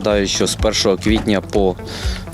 Нагадаю, що з 1 квітня по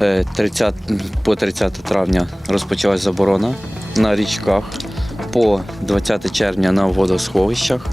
е, 30, по 30 травня розпочалась заборона на річках, по 20 червня на водосховищах.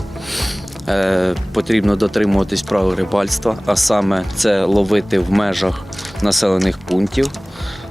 Е, Потрібно дотримуватись правил рибальства, а саме це ловити в межах населених пунктів,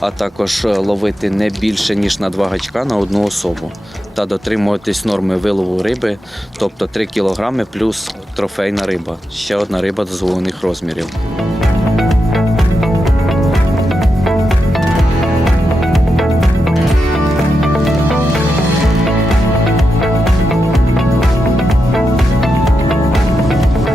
а також е, ловити не більше ніж на два гачка на одну особу та дотримуватись норми вилову риби, тобто 3 кг плюс трофейна риба, ще одна риба дозволених розмірів.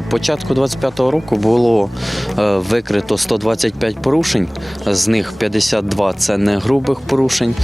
Початку 25-го року було е, викрито 125 порушень, з них 52 – це не грубих порушень.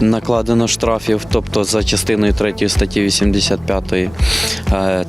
Накладено штрафів, тобто за частиною 3 статті 85. Е,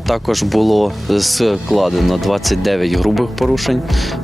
Також було складено 29 грубих порушень.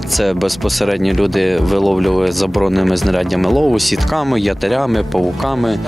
Це безпосередньо люди виловлювали забороненими знаряддями лову, сітками, ятерями, павуками,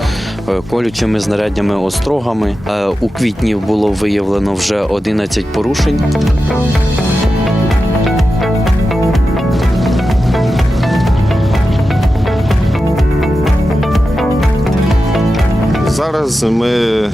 е, колючими знаряддями, острогами. Е, У квітні було виявлено вже 11 порушень. Зараз ми е,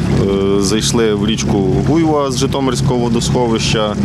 зайшли в річку Гуйва з Житомирського водосховища.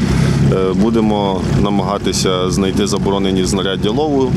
Е, будемо намагатися знайти заборонені знаряддя лову,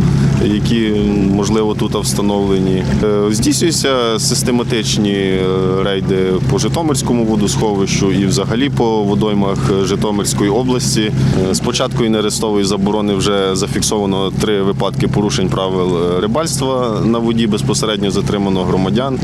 які можливо тут встановлені. Е, здійснюються систематичні е, рейди по Житомирському водосховищу і взагалі по водоймах Житомирської області. Е, З початку інерестової заборони вже зафіксовано три випадки порушень правил рибальства на воді. Безпосередньо затримано громадян,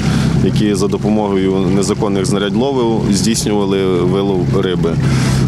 які за допомогою незаконних знарядь лову здійснювали вилов риби.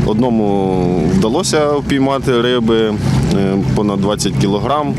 Одному вдалося впіймати риби е, понад 20 кілограм.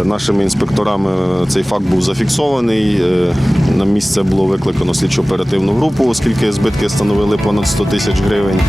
Е, Нашими інспекторами цей факт був зафіксований. Е, На місце було викликано слідчо-оперативну групу, оскільки збитки становили понад 100 тисяч гривень.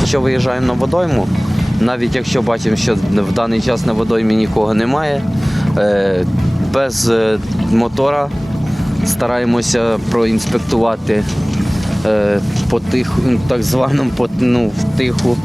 Якщо виїжджаємо на водойму, навіть якщо бачимо, що в даний час на водоймі нікого немає, е, без е, мотора стараємося проінспектувати е, по тиху, так званому ну, тиху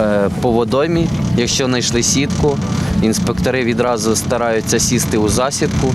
е, по водоймі. Якщо знайшли сітку, інспектори відразу стараються сісти у засідку,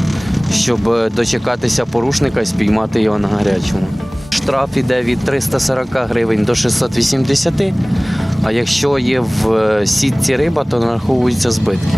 щоб дочекатися порушника і спіймати його на гарячому. Штраф іде від 340 гривень до 680, а якщо є в сітці риба, то нараховуються збитки.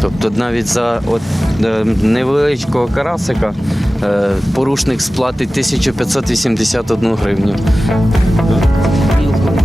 Тобто навіть за от, е, невеличкого карасика е, порушник сплатить 1581 гривню.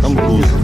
Там груз. –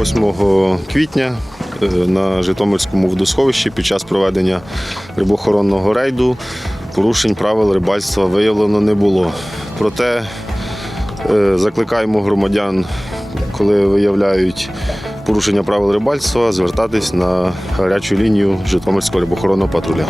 8 квітня е, на Житомирському водосховищі під час проведення рибоохоронного рейду порушень правил рибальства виявлено не було. Проте е, закликаємо громадян, коли виявляють порушення правил рибальства, звертатись на гарячу лінію Житомирського рибохоронного патруля.